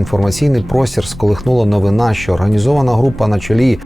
Інформаційний простір сколихнула новина, що організована група на чолі.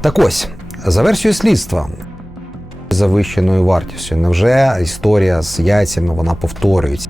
Так ось, за версією слідства, завищеною вартістю, невже історія з яйцями вона повторюється?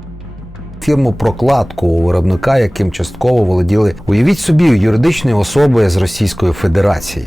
Фірму прокладку у виробника, яким частково володіли, уявіть собі, юридичні особи з Російської Федерації.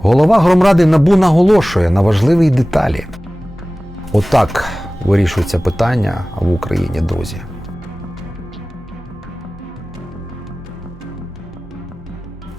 Голова громради Набу наголошує на важливій деталі. Отак вирішується питання в Україні, друзі.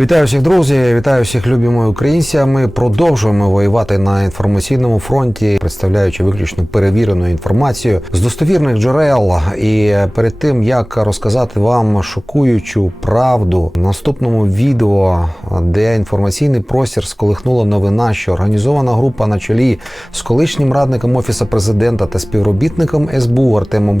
Вітаю всіх, друзі! Вітаю всіх любі мої українці. Ми продовжуємо воювати на інформаційному фронті, представляючи виключно перевірену інформацію з достовірних джерел. І перед тим як розказати вам шокуючу правду в наступному відео, де інформаційний простір сколихнула новина, що організована група на чолі з колишнім радником офісу президента та співробітником СБУ Артемом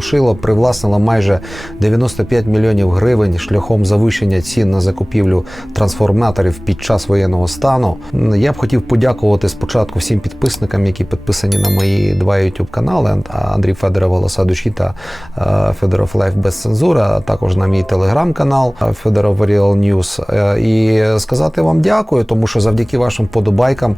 Шило привласнила майже 95 мільйонів гривень шляхом завищення цін на закупівлю трансформаторів під час воєнного стану. Я б хотів подякувати спочатку всім підписникам, які підписані на мої два youtube канали Андрій Федоров Голоса душі та е, Федоров Лайф без цензури, а також на мій телеграм-канал е, Федоров Real News. Е, І сказати вам дякую, тому що завдяки вашим подобайкам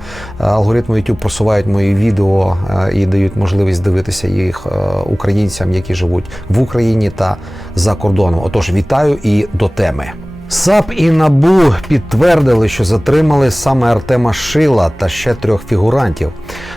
алгоритми YouTube просувають мої відео і дають можливість дивитися їх українцям, які живуть в Україні та за кордоном. Отож, вітаю і до теми. САП і НАБУ підтвердили, що затримали саме Артема Шила та ще трьох фігурантів.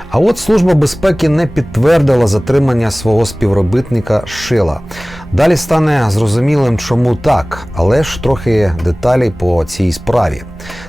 А от Служба безпеки не підтвердила затримання свого співробітника Шила. Далі стане зрозумілим, чому так, але ж трохи деталей по цій справі.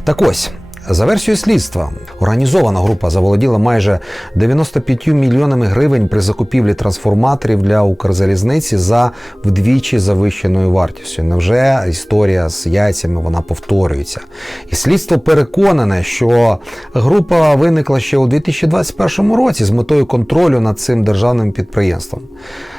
Так ось. За версією слідства, організована група заволоділа майже 95 мільйонами гривень при закупівлі трансформаторів для Укрзалізниці за вдвічі завищеною вартістю. Невже історія з яйцями вона повторюється? І слідство переконане, що група виникла ще у 2021 році з метою контролю над цим державним підприємством.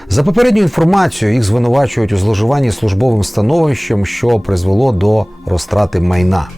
За попередньою інформацією, їх звинувачують у зловживанні службовим становищем, що призвело до розтрати майна.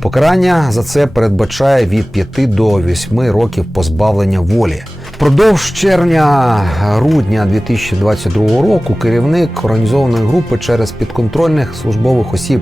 Покарання за це передбачає від 5 до 8 років позбавлення волі. Продовж червня-грудня 2022 року керівник організованої групи через підконтрольних службових осіб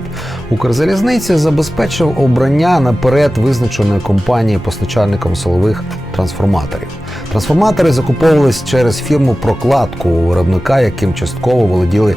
Укрзалізниці забезпечив обрання наперед визначеної компанії постачальником силових трансформаторів. Трансформатори закуповувались через фірму прокладку виробника, яким частково володіли,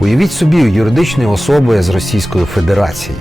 уявіть собі, юридичні особи з Російської Федерації.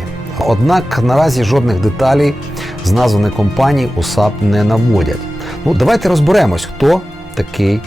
Однак наразі жодних деталей з названої компанії УСАП не наводять. Ну, давайте розберемось, хто такий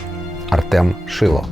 Артем Шило.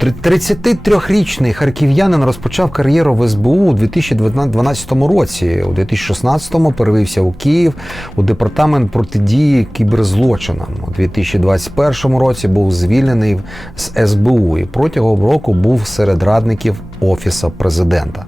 33-річний харків'янин розпочав кар'єру в СБУ у 2012 році. У 2016-му перевівся у Київ у департамент протидії кіберзлочинам. У 2021 році був звільнений з СБУ і протягом року був серед радників Офісу президента.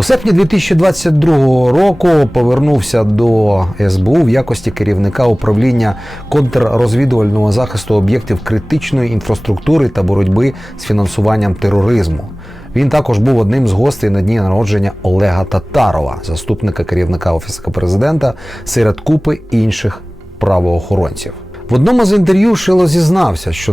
У серпні 2022 року повернувся до СБУ в якості керівника управління контррозвідувального захисту об'єктів критичної інфраструктури та боротьби з фінансуванням тероризму. Він також був одним з гостей на дні народження Олега Татарова, заступника керівника офісу президента, серед купи інших правоохоронців. В одному з інтерв'ю Шило зізнався, що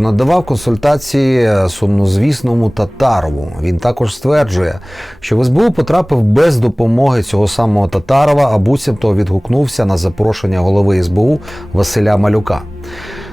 надавав консультації сумнозвісному Татарову. Він також стверджує, що в СБУ потрапив без допомоги цього самого Татарова, а буцімто відгукнувся на запрошення голови СБУ Василя Малюка.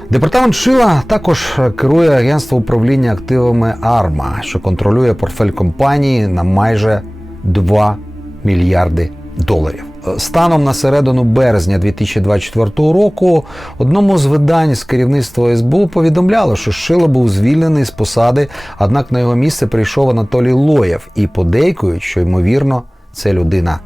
Департамент Шила також керує агентство управління активами Арма, що контролює портфель компанії на майже 2 мільярди доларів. Станом на середину березня 2024 року одному з видань з керівництва СБУ повідомляло, що Шило був звільнений з посади, однак на його місце прийшов Анатолій Лоєв і подейкують, що ймовірно це людина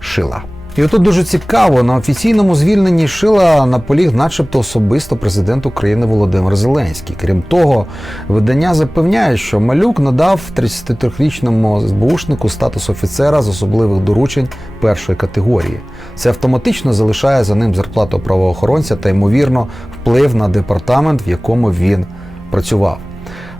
Шила. І отут дуже цікаво, на офіційному звільненні Шила наполіг, начебто, особисто президент України Володимир Зеленський. Крім того, видання запевняє, що малюк надав 33-річному СБУшнику статус офіцера з особливих доручень першої категорії. Це автоматично залишає за ним зарплату правоохоронця та ймовірно вплив на департамент, в якому він працював.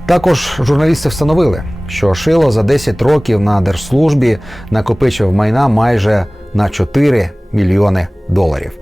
Також журналісти встановили, що Шило за 10 років на держслужбі накопичив майна майже на 4 мільйони доларів.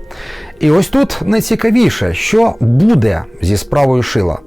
І ось тут найцікавіше, що буде зі справою Шила.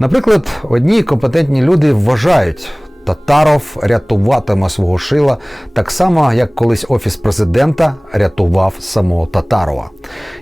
Наприклад, одні компетентні люди вважають, Татаров рятуватиме свого шила так само, як колись офіс президента рятував самого Татарова.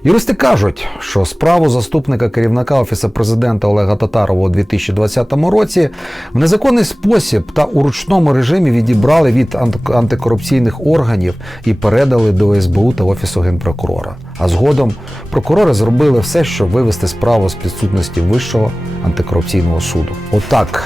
Юристи кажуть, що справу заступника керівника офісу президента Олега Татарова у 2020 році в незаконний спосіб та у ручному режимі відібрали від ант- антикорупційних органів і передали до СБУ та офісу генпрокурора. А згодом прокурори зробили все, щоб вивести справу з підсудності Вищого антикорупційного суду. Отак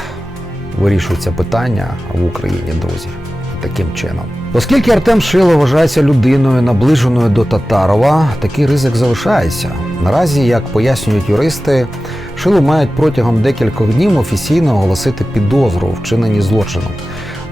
вирішується питання в Україні, друзі. Таким чином, оскільки Артем Шило вважається людиною, наближеною до Татарова, такий ризик залишається. Наразі, як пояснюють юристи, Шилу мають протягом декількох днів офіційно оголосити підозру вчиненні злочину.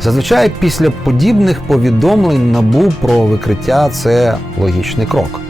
Зазвичай після подібних повідомлень набу про викриття це логічний крок.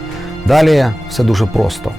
Далі все дуже просто.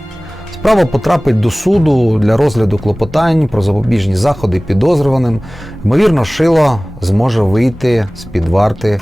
Справа потрапить до суду для розгляду клопотань про запобіжні заходи підозрюваним. Ймовірно, Шило зможе вийти з під варти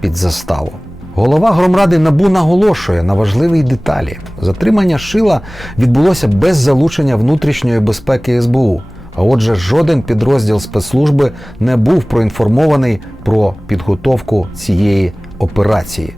під заставу. Голова громради Набу наголошує на важливій деталі: затримання Шила відбулося без залучення внутрішньої безпеки СБУ. А отже, жоден підрозділ спецслужби не був проінформований про підготовку цієї операції.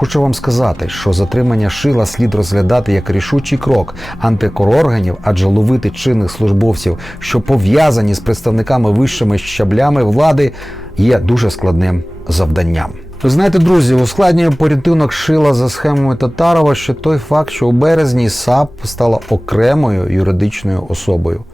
Хочу вам сказати, що затримання шила слід розглядати як рішучий крок антикорорганів, адже ловити чинних службовців, що пов'язані з представниками вищими щаблями влади, є дуже складним завданням. Ви знаєте, друзі, ускладнює порятунок шила за схемами Татарова ще той факт, що у березні САП стала окремою юридичною особою.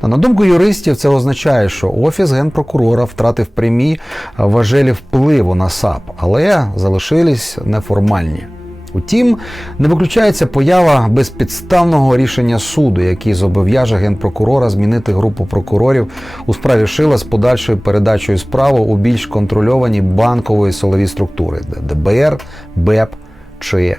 Та, на думку юристів, це означає, що офіс генпрокурора втратив прямі е, важелі впливу на САП, але залишились неформальні. Утім, не виключається поява безпідставного рішення суду, який зобов'яже генпрокурора змінити групу прокурорів у справі Шила з подальшою передачею справи у більш контрольовані банкової силові структури ДБР, БЕП чи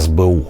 СБУ.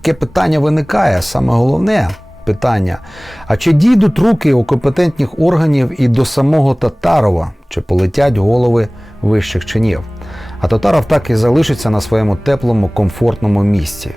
Таке питання виникає саме головне питання: а чи дійдуть руки у компетентних органів і до самого Татарова, чи полетять голови вищих чинів? А Татаров так і залишиться на своєму теплому, комфортному місці.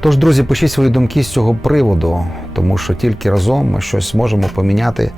Тож, друзі, пишіть свої думки з цього приводу, тому що тільки разом ми щось зможемо поміняти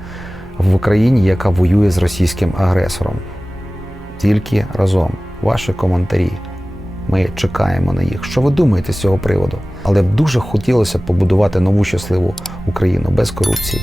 в Україні, яка воює з російським агресором. Тільки разом. Ваші коментарі. Ми чекаємо на їх. Що ви думаєте з цього приводу? Але б дуже хотілося побудувати нову щасливу Україну без корупції,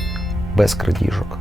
без крадіжок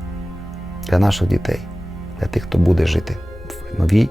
для наших дітей, для тих, хто буде жити в новій,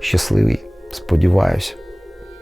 щасливій, сподіваюся.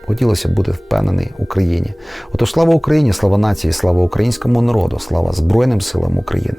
Хотілося б бути впевнений Україні. Отож, слава Україні, слава нації, слава українському народу, слава Збройним силам України.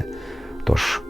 Тож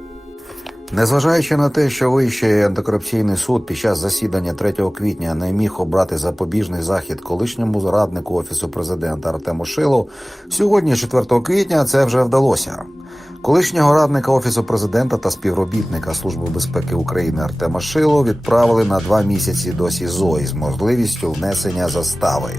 Незважаючи на те, що Вищий антикорупційний суд під час засідання 3 квітня не міг обрати запобіжний захід колишньому зраднику офісу президента Артему Шилу, сьогодні, 4 квітня, це вже вдалося. Колишнього радника офісу президента та співробітника Служби безпеки України Артема Шилу відправили на два місяці до СІЗО із можливістю внесення застави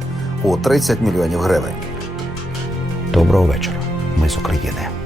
у 30 мільйонів гривень. доброго вечора. Ми з України.